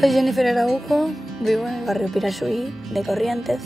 Soy Jennifer Araujo, vivo en el barrio Pirayuí de Corrientes.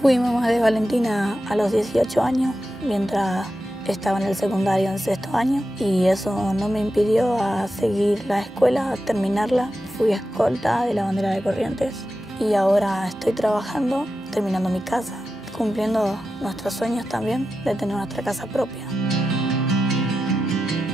Fui mamá de Valentina a los 18 años, mientras estaba en el secundario en sexto año, y eso no me impidió a seguir la escuela, a terminarla. Fui escolta de la bandera de Corrientes y ahora estoy trabajando, terminando mi casa, cumpliendo nuestros sueños también de tener nuestra casa propia.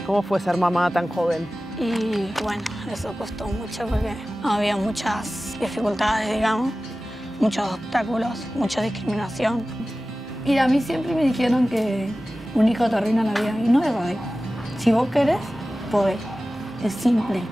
¿Cómo fue ser mamá tan joven? Y bueno, eso costó mucho porque había muchas dificultades, digamos, muchos obstáculos, mucha discriminación. Y a mí siempre me dijeron que un hijo te arruina la vida y no es verdad. Si vos querés, podés. Es simple.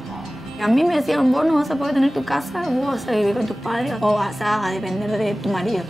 A mí me decían, vos no vas a poder tener tu casa, vos vas a vivir con tus padres o vas a depender de tu marido.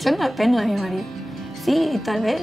Yo no dependo de mi marido. Sí, tal vez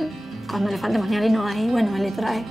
cuando le falte mañana y no hay, bueno, él le trae.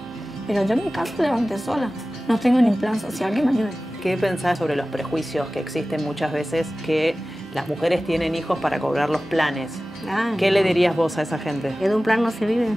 Pero yo en mi casa levanté sola. No tengo ni plan social que me ayude. ¿Qué pensás sobre los prejuicios que existen muchas veces que las mujeres tienen hijos para cobrar los planes? Ah, ¿Qué le dirías vos a esa gente? Que de un plan no se vive,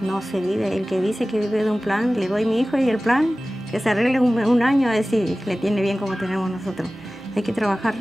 no se vive. El que dice que vive de un plan, le doy mi hijo y el plan, que se arregle un, un año a ver si le tiene bien como tenemos nosotros. Hay que trabajar.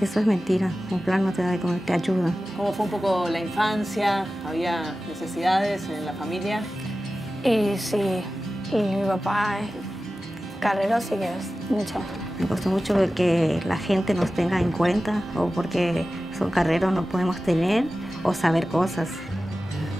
Eso es mentira. Un plan no te da de comer, te ayuda. ¿Cómo fue un poco la infancia? ¿Había necesidades en la familia? Y sí, y mi papá es carrero, así que es mucho. Me costó mucho que la gente nos tenga en cuenta o porque son carreros no podemos tener o saber cosas.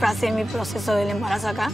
Pasé mi proceso del embarazo acá.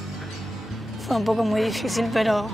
Fue un poco muy difícil, pero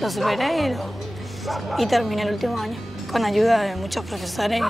lo superé y, lo- y terminé el último año con ayuda de muchos profesores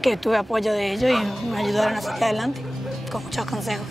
que tuve apoyo de ellos y me ayudaron a salir adelante con muchos consejos.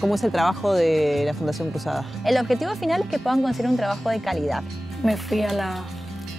¿Cómo es el trabajo de la Fundación Cruzada? El objetivo final es que puedan conseguir un trabajo de calidad. Me fui a la,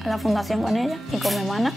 a la fundación con ella y con mi hermana.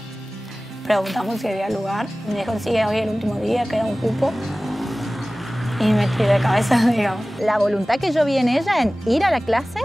Preguntamos si había lugar. Me dijo, sí, hoy es el último día, queda un cupo. Y me tiré de cabeza, digamos. La voluntad que yo vi en ella en ir a la clase,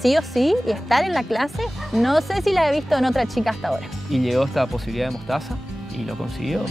sí o sí, y estar en la clase, no sé si la he visto en otra chica hasta ahora. y llegó esta posibilidad de mostaza y lo consiguió.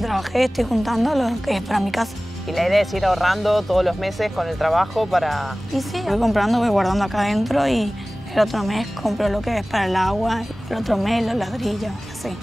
Que trabajé estoy juntando lo que es para mi casa. Y la idea es ir ahorrando todos los meses con el trabajo para... Y sí, voy comprando, voy guardando acá adentro y el otro mes compro lo que es para el agua, y el otro mes los ladrillos, así.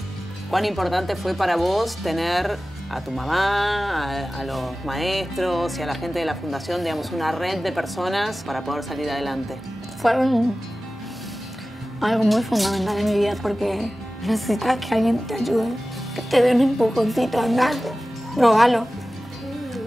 ¿Cuán importante fue para vos tener a tu mamá, a, a los maestros y a la gente de la fundación, digamos, una red de personas para poder salir adelante? Fueron algo muy fundamental en mi vida porque necesitas que alguien te ayude, que te dé un empujoncito a andar, probalo.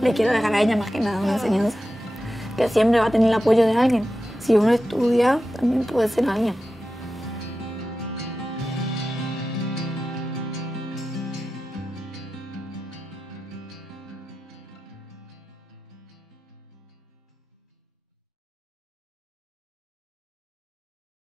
Le quiero dejar a ella más que nada una enseñanza, que siempre va a tener el apoyo de alguien. Si uno estudia, también puede ser alguien.